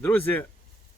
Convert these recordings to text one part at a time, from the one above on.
Друзі,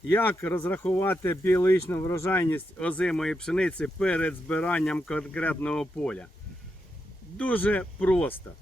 як розрахувати біологічну врожайність озимої пшениці перед збиранням конкретного поля? Дуже просто.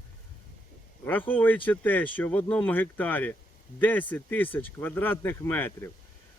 Враховуючи те, що в одному гектарі 10 тисяч квадратних метрів,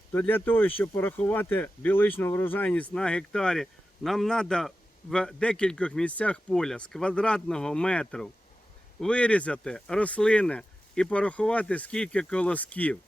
то для того, щоб порахувати біологічну врожайність на гектарі, нам треба в декількох місцях поля з квадратного метру вирізати рослини і порахувати, скільки колосків.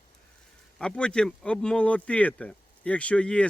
А потім обмолотити, якщо є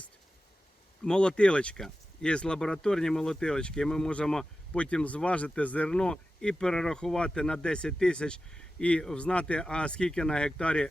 молотилочка, є лабораторні молотилочки, і ми можемо потім зважити зерно і перерахувати на 10 тисяч і знати, а скільки на гектарі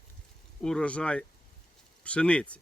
урожай пшениці.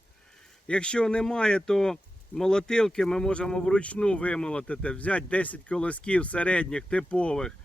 Якщо немає, то молотилки ми можемо вручну вимолотити, взяти 10 колосків середніх, типових,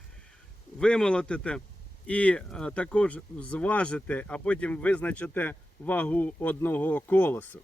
вимолотити і е, також зважити, а потім визначити вагу одного колосу.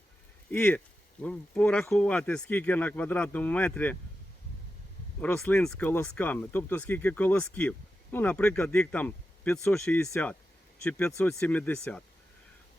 І порахувати, скільки на квадратному метрі рослин з колосками, тобто скільки колосків. Ну, наприклад, їх там 560 чи 570.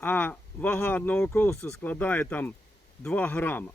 А вага одного колосу складає там 2 грама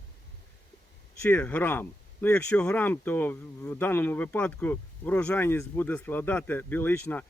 чи грам. Ну, якщо грам, то в- даному випадку врожайність буде складати біологічна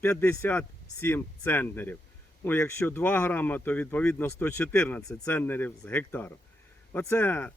57 центнерів. Ну, якщо 2 грама, то відповідно 114 центнерів з гектару. Оце,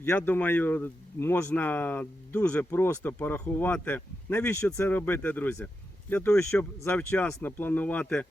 я думаю, можна дуже просто порахувати. Навіщо це робити, друзі? Для того, щоб завчасно планувати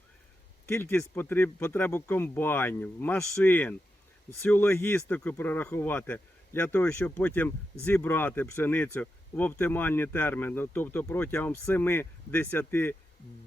кількість потреб, потребу комбайнів, машин, всю логістику прорахувати, для того, щоб потім зібрати пшеницю в оптимальні терміни, тобто протягом 7-10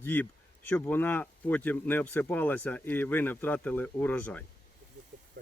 діб, щоб вона потім не обсипалася і ви не втратили урожай.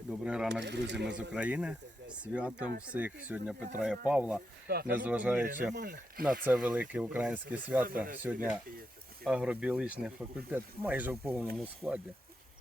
Добрий ранок, друзі, ми з України. Святом всіх сьогодні Петра і Павла, незважаючи на це велике українське свято. Сьогодні агробіологічний факультет майже в повному складі.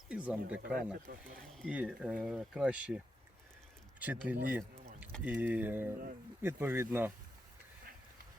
І замдекана, і е, кращі вчителі, і е, відповідно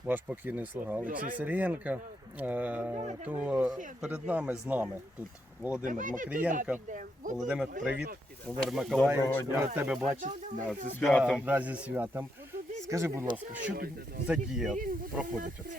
ваш покійний слуга Олексій Сергієнко. Е, то перед нами з нами тут Володимир Макрієнко. Володимир, привіт. Володимир Миколаївич, Доброго дня. тебе бачить. Да, зі святом. да, зі святом. Скажи, будь ласка, що тут за дія проходить оце?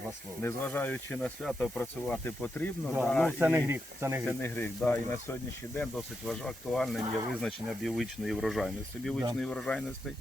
Два слова. Незважаючи на свято, працювати потрібно. Да, да, ну, це не і- гріх, це не Це гріх. не гріх. Да, і на сьогоднішній день досить важ- актуальним є визначення біологічної врожайності. Біологічної врожайності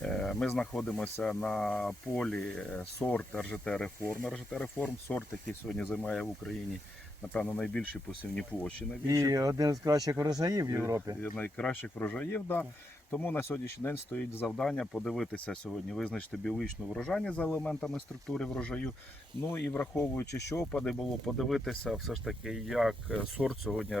ми знаходимося на полі е, сорт РЖТ Реформ. РЖТ Реформ сорт, який сьогодні займає в Україні, напевно, найбільші посівні площі. Найбільші І один з кращих врожаїв в Європі. І Найкращих врожаїв, да. Тому на сьогоднішній день стоїть завдання подивитися сьогодні, визначити біологічну врожайність за елементами структури врожаю. Ну і враховуючи, що опади було, подивитися все ж таки, як е, сорт сьогодні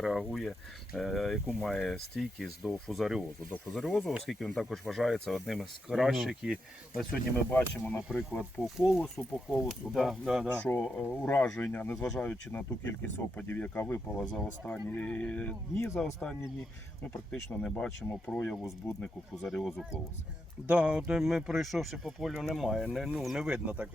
реагує, е, яку має стійкість до фузаріозу. До фузаріозу, оскільки він також вважається одним з кращих. І на сьогодні ми бачимо, наприклад, по колосу, по колосу, Да, да, да. що е, ураження, незважаючи на ту кількість опадів, яка випала за останні дні, за останні дні, ми практично не бачимо прояву збуднику фузаріозу колоса. Да, ми пройшовши по полю, немає. Не, ну, не видно так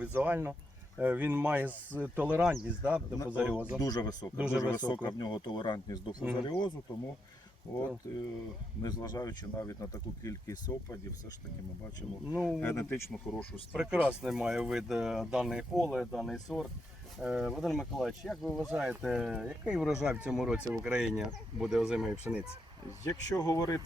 візуально. Е, Він має толерантність да, до фузаріозу. Дуже висока, Дуже дуже, висока. висока в нього толерантність до фузаріозу, тому от, е, незважаючи навіть на таку кількість опадів, все ж таки ми бачимо Ну, генетично хорошу стійкість. прекрасний має вид е, даний поле, даний сорт. Володимир Миколаївич, як ви вважаєте, який врожай в цьому році в Україні буде озимої пшениці? Якщо говорити,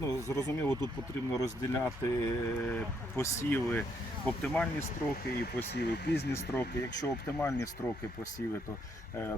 ну зрозуміло, тут потрібно розділяти е, посіви в оптимальні строки і посіви в пізні строки. Якщо оптимальні строки посіви, то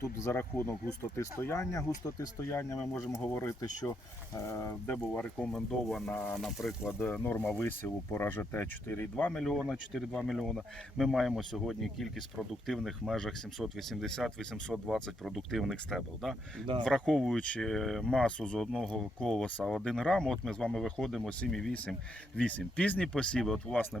тут за рахунок густоти стояння, густоти стояння ми можемо говорити, що е, де була рекомендована, наприклад, норма висіву по РАЖТ 4,2 мільйона, 4,2 мільйона. Ми маємо сьогодні кількість продуктивних в межах 780-820 продуктивних стебел. Да? Да. Враховуючи масу з одного колоса 1 грам, от ми з вами виходимо 7,8 8. Пізні посіви, от власне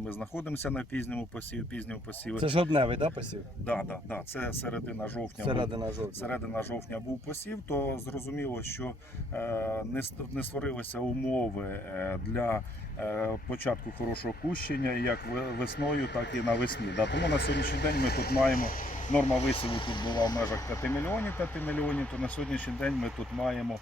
ми знаходимося на пізньому посіві, пізньому посіві. Це жовтневий, да, посів? Да, да, да, це середина жовтня. був- Середина жовтня. Середина жовтня був посів, то зрозуміло, що е, не, ст- не створилися умови е, для е, початку хорошого кущення як весною, так і навесні. Тому на сьогоднішній день ми тут маємо норма висіву тут була в межах 5 мільйонів 5 мільйонів, то на сьогоднішній день ми тут маємо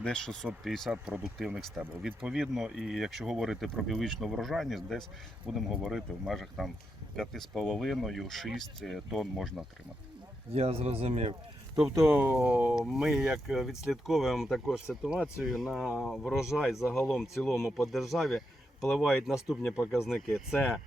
десь 650 продуктивних стеблів. Відповідно, і якщо говорити про біологічну врожайність, десь будемо говорити в межах там 5,5-6 тонн можна отримати. Я зрозумів. Тобто ми як відслідковуємо також ситуацію на врожай загалом цілому по державі впливають наступні показники. Це е,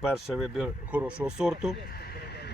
перший вибір хорошого сорту,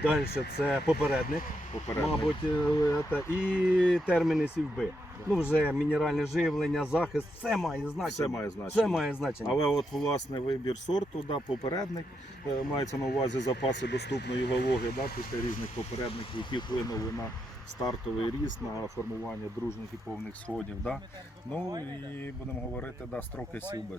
далі це попередник, Попередник. мабуть, е, та- і терміни сівби. Ну вже мінеральне живлення, захист, все має значення. Все має значення. Все має значення. Але от власне вибір сорту, да, попередник е, мається на увазі запаси доступної вологи да, після різних попередників, які вплинули на стартовий ріст, на формування дружних і повних сходів. Да. Ну і будемо говорити, да, строки сівби,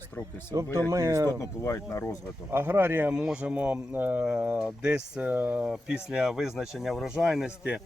строки сівби, Тобто які ми- істотно впливають на розвиток. Аграрія можемо е, десь е, після визначення врожайності е,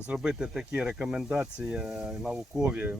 зробити такі рекомендації е, наукові,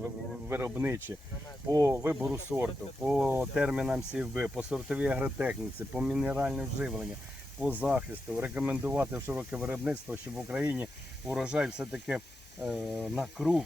виробничі по вибору сорту, по термінам сівби, по сортовій агротехніці, по мінеральному вживленню, по захисту, рекомендувати широке виробництво, щоб в Україні урожай все-таки е, на круг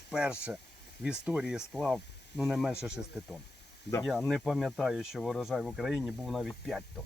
вперше в історії склав ну не менше 6 тонн. Да. Я не пам'ятаю, що урожай в Україні був навіть 5 тонн.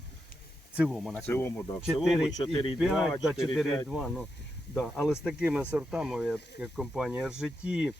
В цілому на В цілому, да, в цілому 4,5, 4,2, да, 4,5. 4,2, ну, да. Але з такими сортами, як як компанія RGT,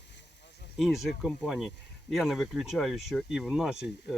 інших компаній, я не виключаю, що і в нашій е,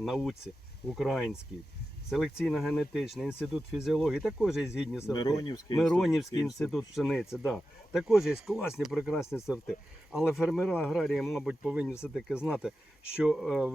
науці, в українській, селекційно-генетичний інститут фізіології також є гідні сорти. Миронівський Миронівський інститут. пшениці, да. також є класні, прекрасні сорти. Але фермера аграрії, мабуть, повинні все-таки знати, що е,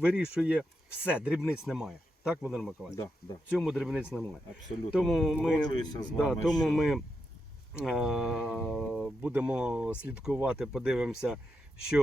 вирішує все, дрібниць немає. Так, Володимир Миколаївич? Да, да, В цьому дрібниць немає. абсолютно. Тому ми, Погоджуюся з да, тому що- ми будемо слідкувати, подивимося, що,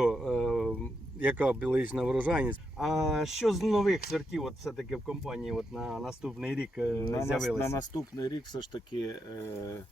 е, яка біологічна врожайність. А що з нових сортів, от все-таки в компанії от на наступний рік з'явилося? на, нас- на наступний рік все ж таки е,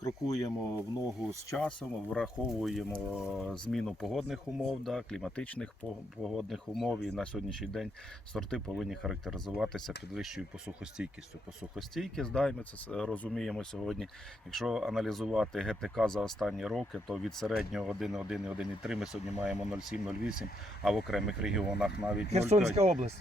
крокуємо в ногу з часом, враховуємо зміну погодних умов, да, кліматичних по- погодних умов. І на сьогоднішній день сорти повинні характеризуватися підвищою посухостійкістю. Посухостійкість, да, і ми це розуміємо сьогодні. Якщо аналізувати ГТК за останні роки, то від середнього 1,1 і 1,3 ми сьогодні маємо 0,7-0,8, а в окремих регіонах навіть 0,5. Херсонська область.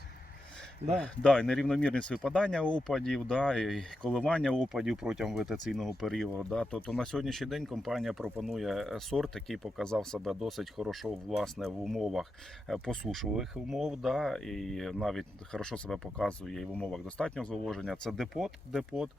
Да. Да, і нерівномірність випадання опадів, да, і коливання опадів протягом вегетаційного періоду. Да, то, то на сьогоднішній день компанія пропонує е, сорт, який показав себе досить хорошо власне в умовах посушових посушливих умов, да, і навіть хорошо себе показує і в умовах достатнього зволоження. Це депот, депот.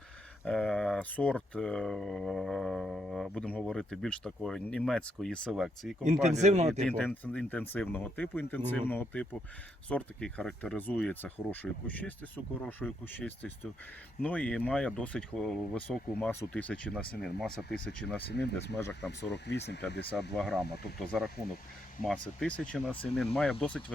Е, Сорт, е, будемо говорити, більш такої німецької селекції. Інтенсивного типу? інтенсивного типу, інтенсивного типу. Сорт, який характеризується хорошою кущистістю, хорошою кущистістю. Ну і має досить високу масу тисячі насінин. Маса тисячі насінин десь в межах там 48-52 грама. Тобто за рахунок маси тисячі насінин має досить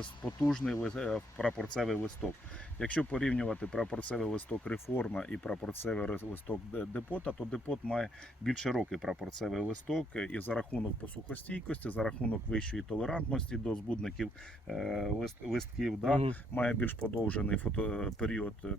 потужний е, прапорцевий листок. Якщо порівнювати прапорцевий листок реформа і прапорцевий листок депота, то депот має більш широкий прапорцевий листок і за рахунок посухостійкості, за рахунок вищої толерантності до збудників е, лист- листків, да, має більш подовжений фото, період е,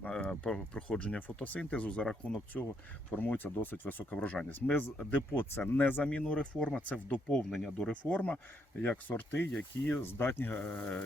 про- проходження фотосинтезу. За рахунок цього формується досить висока врожайність. Ми з депот це не заміну реформа, це в доповнення до реформа, як сорти, які здатні е,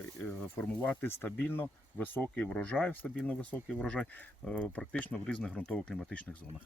формувати стабільно високий врожай, стабільно високий врожай, е, практично в різних ґрунтово-кліматичних зонах.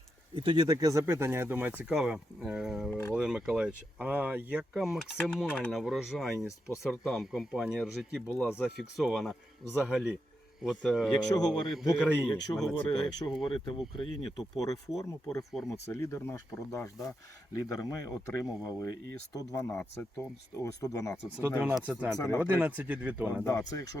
І тоді таке запитання, я думаю, цікаве, е, Володимир Миколаївич. А яка максимальна врожайність по сортам компанії RGT була зафіксована взагалі? От, е, Якщо говорити в Україні, якщо, мене говори, якщо говорити в Україні, то по реформу, по реформу це лідер наш продаж. Да? Лідер ми отримували і 112 тонн, о, 112, це, 112 це, центрів, наприклад, 11,2 тонни. да, це якщо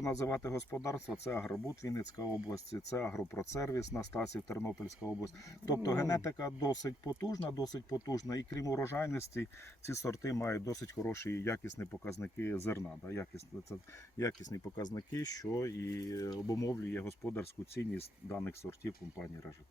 називати господарство, це Агробут Вінницька область, це Агропроцервіс Настасів Тернопільська область. Тобто Ну. генетика досить потужна, досить потужна. І крім урожайності, ці сорти мають досить хороші якісні показники зерна. Да? Якісні, це якісні показники, що і обумовлює господарську цінність даних сортів компанії Режик.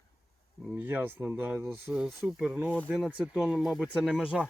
Ясно, да. Супер. Ну 11 тонн, мабуть, це не межа.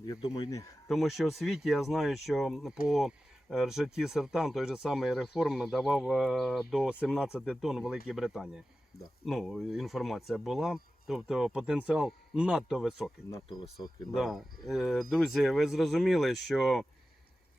Я думаю, ні. Тому що у світі я знаю, що по RGT сортам той же самий реформ давав е, до 17 тонн в Великій Британії. Да. Ну, інформація була. Тобто потенціал надто високий. Надто високий. Да. Е, Друзі, ви зрозуміли, що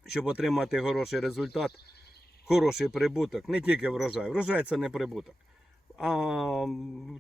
щоб отримати хороший результат, хороший прибуток, не тільки врожай. Врожай це не прибуток. А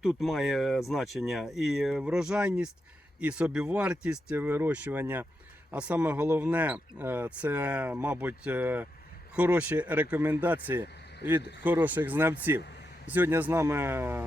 тут має значення і врожайність, і собівартість вирощування. А саме головне е, це, мабуть, е, хороші рекомендації від хороших знавців. Сьогодні з нами е,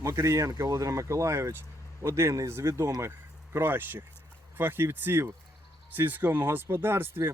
Макрієнко Володимир Миколайович, один із відомих кращих фахівців в сільському господарстві,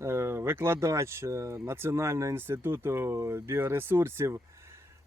викладач е, Національного інституту біоресурсів,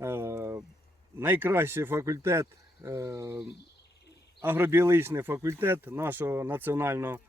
е, найкращий факультет, е, агробіологічний факультет нашого національного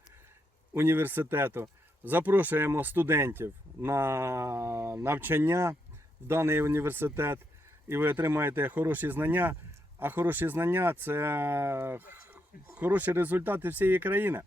університету. Запрошуємо студентів на навчання в даний університет, і ви отримаєте хороші знання. А хороші знання це хороші результати всієї країни.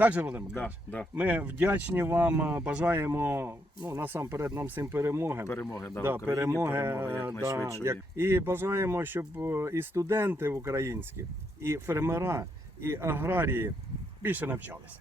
Так же, Володимир? Да, да. Ми вдячні вам, е, бажаємо ну, насамперед нам всім перемоги. Перемоги, да, Да, Україні, перемоги, перемоги е, да, як- І бажаємо, щоб е, і студенти українські, і фермера, і аграрії більше навчалися.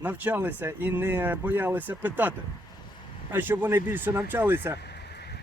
Навчалися і не боялися питати. А щоб вони більше навчалися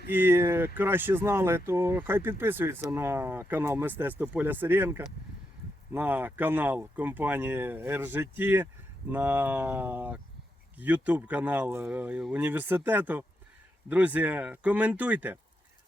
і краще знали, то хай підписуються на канал Мистецтво Поля Сиренка, на канал компанії RGT, на YouTube канал е, університету. Друзі, коментуйте.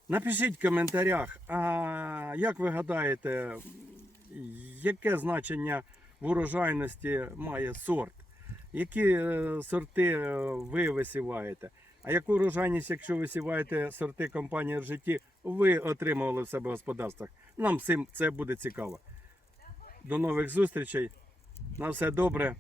Напишіть в коментарях, а як ви гадаєте, яке значення в урожайності має сорт? Які е, сорти е, ви висіваєте? А яку урожайність, якщо висіваєте сорти компанії RGT, ви отримували в себе в господарствах? Нам всім це буде цікаво. До нових зустрічей. На все добре.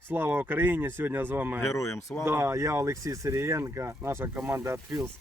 Слава Україні! Сьогодні з вами Героям слава. Да, я Олексій Сирієнко, наша команда Атфілс,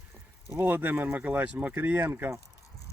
Володимир Миколаївич Макрієнко.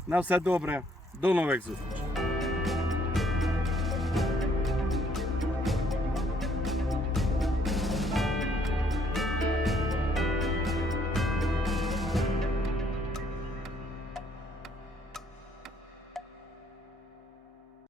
На все добре, до нових зустрічей.